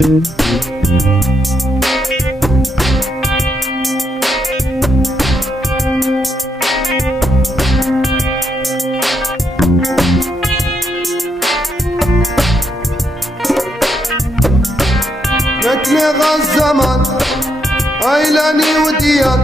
نتلغى الزمن عيلاني وديان.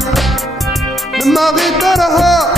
لما غدرها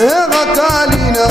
هغا كالينا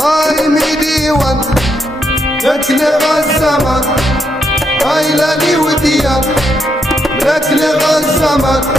اي ميديوان. نتلغى الزمن عيلاني وديان نتلغى الزمن.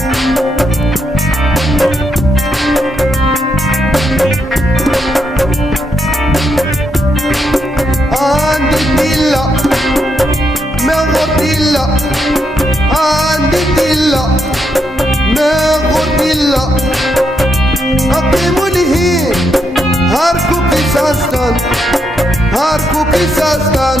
هاركو كيساستان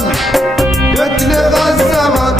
يتلغى الزمن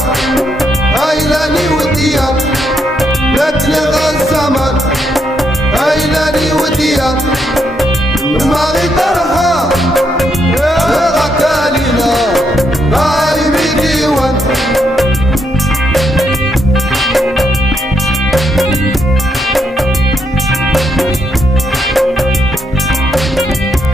هايلاني وديان يتلغى الزمن هايلاني وديان ما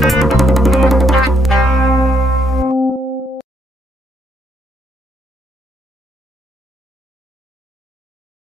Thank